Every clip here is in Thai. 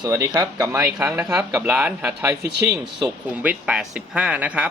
สวัสดีครับกลับมาอีกครั้งนะครับ กับร้านหาดไทยฟิชชิ่งสุขุมวิท 85 นะครับ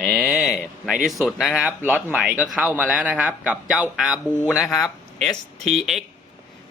นี่ในที่สุดนะครับล็อตใหม่ก็เข้ามาแล้วนะครับ กับเจ้าอาบูนะครับ STX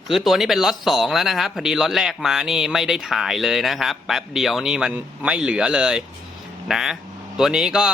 คือตัวนี้เป็นล็อต2แล้วนะครับ พอดีล็อตแรกมานี่ไม่ได้ถ่ายเลยนะครับ แป๊บเดียวนี่มันไม่เหลือเลยนะ ตัวนี้ก็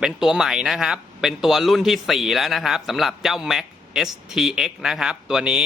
เป็นตัวใหม่นะครับ เป็นตัวรุ่นที่ 4 แล้วนะครับสำหรับเจ้า Mac STX นะครับ ตัวนี้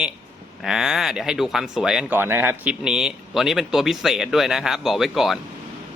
อ่าเดี๋ยวให้ดูความสวยกันก่อนนะครับ คลิปนี้ตัวนี้เป็นตัวพิเศษด้วยนะครับ บอกไว้ก่อน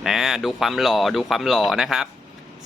นะดูความหล่อดูความหล่อนะครับ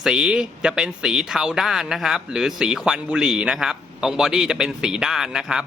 สีจะเป็นสีเทาด้านนะครับ หรือสีควันบุหรี่นะครับ ตรงบอดี้จะเป็นสีด้านนะครับ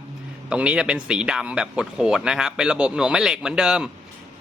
ตรงนี้จะเป็นสีดำแบบโหดๆนะครับ เป็นระบบหน่วงแม่เหล็กเหมือนเดิม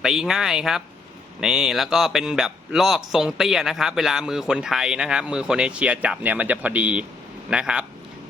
ตีง่ายครับนี่แล้วก็เป็นแบบลอกทรงเตี้ยนะครับ เวลามือคนไทยนะครับ มือคนเอเชียจับเนี่ยมันจะพอดีนะครับ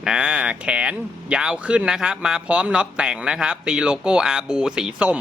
นะแขนยาวขึ้นนะครับ มาพร้อมน็อปแต่งนะครับ ตีโลโก้อาบูสีส้ม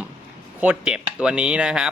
โคตรเจ็บตัวนี้นะครับ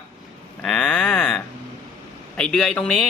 อ่าไอเดือยตรงนี้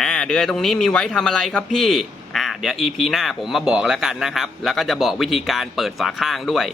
นะเดือยตรงนี้มีไว้ทำอะไรครับพี่อ่าเดี๋ยว EP หน้าผมมาบอกแล้วกันนะครับ แล้วก็จะบอกวิธีการเปิดฝาข้างด้วย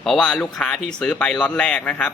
เพราะว่าลูกค้าที่ซื้อไปล็อตแรกนะครับ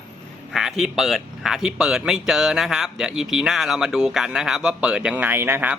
หาที่เปิดหาที่เปิดไม่เจอนะครับ เดี๋ยว EP หน้าเรามาดูกันนะครับ ว่าเปิดยังไงนะครับ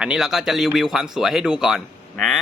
อันนี้เราก็จะรีวิวความสวยให้ดูก่อนนะ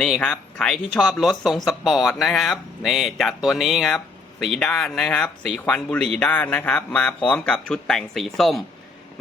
นี่ครับใครที่ชอบรถทรงสปอร์ตนะครับนี่จัดตัวนี้ครับ สีด้านนะครับ สีควันบุหรี่ด้านนะครับ มาพร้อมกับชุดแต่งสีส้ม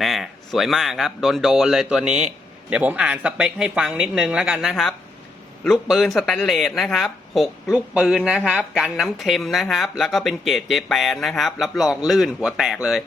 นะสวยมากครับโดนโดนๆเลยตัวนี้ เดี๋ยวผมอ่านสเปคให้ฟังนิดนึงแล้วกันนะครับ ลูกปืนสแตนเลสนะครับ 6 ลูกปืนนะครับ กันน้ำเค็มนะครับ แล้วก็เป็นเกรดเจแปนนะครับ รับรองลื่นหัวแตกเลย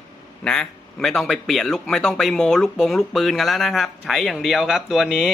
นะ ไม่ต้องไปเปลี่ยนลูกไม่ต้องไปโมลูกปงลูกปืนกันแล้วนะครับ ใช้อย่างเดียวครับตัวนี้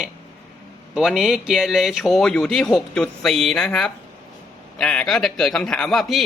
ตัวนี้เกียร์เลโชอยู่ที่ 6.4 นะครับ อ่า ก็จะเกิดคำถามว่าพี่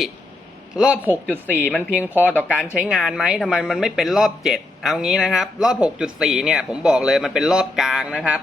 รอบ 6.4 มันเพียงพอต่อการใช้งานไหมทำไมมันไม่เป็นรอบ 7 เอางี้นะครับ รอบ 6.4 เนี่ย ผมบอกเลยมันเป็นรอบกลางนะครับ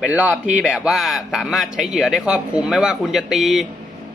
เป็นรอบที่แบบว่าสามารถใช้เหยื่อได้ครอบคลุม ไม่ว่าคุณจะตี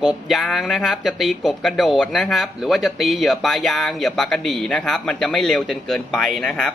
กบยางนะครับ จะตีกบกระโดดนะครับ หรือว่าจะตีเหยื่อปลายาง เหยื่อปลากระดี่นะครับ มันจะไม่เร็วจนเกินไปนะครับ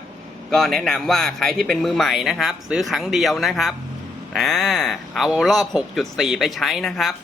ก็แนะนำว่าใครที่เป็นมือใหม่นะครับ ซื้อครั้งเดียวนะครับ อ่าเอารอบ 6.4 ไปใช้นะครับ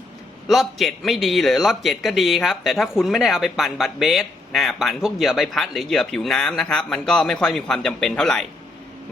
รอบ 7 ไม่ดีหรือรอบ 7 ก็ดีครับ แต่ถ้าคุณไม่ได้เอาไปปั่นบัตรเบสนะปั่นพวกเหยื่อใบพัดหรือเหยื่อผิวน้ำนะครับ มันก็ไม่ค่อยมีความจำเป็นเท่าไหร่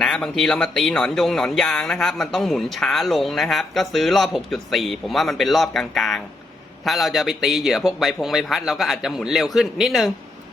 นะบางทีเรามาตีหนอนยงหนอนยางนะครับ มันต้องหมุนช้าลงนะครับ ก็ซื้อรอบ 6.4 ผมว่ามันเป็นรอบกลางๆ ถ้าเราจะไปตีเหยื่อพวกใบพงใบพัดเราก็อาจจะหมุนเร็วขึ้นนิดนึง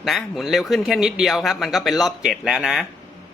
นะหมุนเร็วขึ้นแค่นิดเดียวครับ มันก็เป็นรอบ 7 แล้วนะ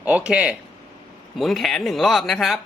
โอเค หมุนแขนหนึ่งรอบนะครับ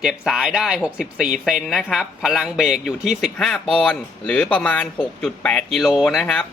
เก็บสายได้ 64 เซนนะครับ พลังเบรกอยู่ที่ 15 ปอนด์หรือประมาณ 6.8 กิโลนะครับ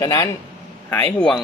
ฉะนั้นหายห่วง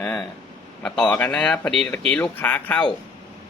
อ่า มาต่อกันนะครับ พอดีตะกี้ลูกค้าเข้า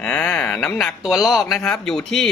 อ่า น้ำหนักตัวลอกนะครับ อยู่ที่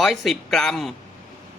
210 กรัม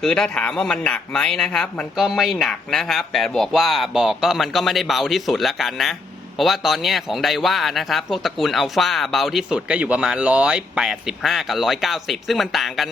คือถ้าถามว่ามันหนักไหมนะครับ มันก็ไม่หนักนะครับ แต่บอกว่าบอกก็มันก็ไม่ได้เบาที่สุดแล้วกันนะ เพราะว่าตอนนี้ของไดว่านะครับ พวกตระกูลอัลฟาเบาที่สุดก็อยู่ประมาณ 185 กับ 190 ซึ่งมันต่างกัน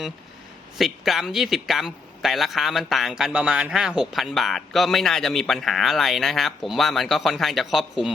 10 กรัม 20 กรัม แต่ราคามันต่างกันประมาณ 5-6พันบาท ก็ไม่น่าจะมีปัญหาอะไรนะครับ ผมว่ามันก็ค่อนข้างจะครอบคลุม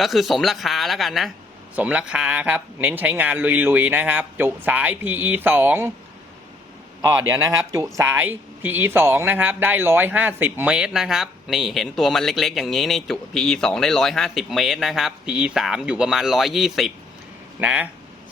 ก็คือสมราคาแล้วกันนะ สมราคาครับ เน้นใช้งานลุยๆนะครับ จุสาย PE 2อ๋อเดี๋ยวนะครับ จุสาย PE 2นะครับ ได้ 150 เมตรนะครับ นี่เห็นตัวมันเล็กๆ อย่างนี้ในี่จุ PE 2ได้ 150 เมตรนะครับ PE 3อยู่ประมาณ 120 นะ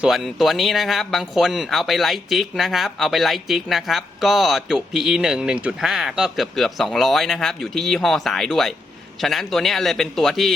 ส่วนตัวนี้นะครับ บางคนเอาไปไลท์จิกนะครับ เอาไปไลท์จิกนะครับ ก็จุ PE 1 1.5 ก็เกือบเกือบ200 นะครับ อยู่ที่ยี่ห้อสายด้วย ฉะนั้นตัวนี้เลยเป็นตัวที่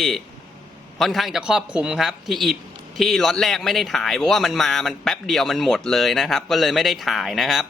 ค่อนข้างจะครอบคลุมครับ ที่อีที่ล็อตแรกไม่ได้ถ่ายเพราะว่ามันมา มันแป๊บเดียวมันหมดเลยนะครับ ก็เลยไม่ได้ถ่ายนะครับ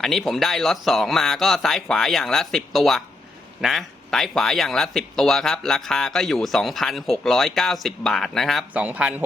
อันนี้ผมได้ล็อต2มาก็ซ้ายขวาอย่างละ10ตัวนะซ้ายขวาอย่างละ10ตัวครับ ราคาก็อยู่2,690บาทนะครับ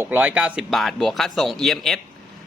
2,690บาท บวกค่าส่ง EMS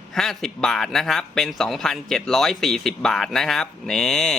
50บาทนะครับ เป็น2,740บาทนะครับนี่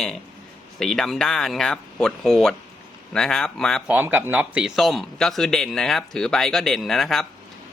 สีดำด้านครับโหดโหดๆนะครับ มาพร้อมกับน็อปสีส้มก็คือเด่นนะครับ ถือไปก็เด่นนะครับ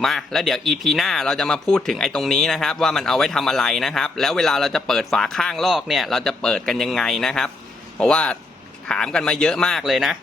มาแล้วเดี๋ยว EP หน้าเราจะมาพูดถึงไอ้ตรงนี้นะครับ ว่ามันเอาไว้ทำอะไรนะครับ แล้วเวลาเราจะเปิดฝาข้างลอกเนี่ยเราจะเปิดกันยังไงนะครับ เพราะว่าถามกันมาเยอะมากเลยนะ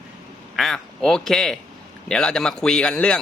อะโอเค เดี๋ยวเราจะมาคุยกันเรื่อง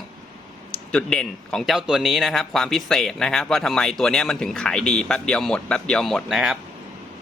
จุดเด่นของเจ้าตัวนี้นะครับ ความพิเศษนะครับ ว่าทำไมตัวนี้มันถึงขายดีแป๊บเดียวหมดแป๊บเดียวหมดนะครับ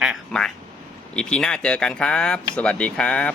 อะมา EP หน้าเจอกันครับ สวัสดีครับ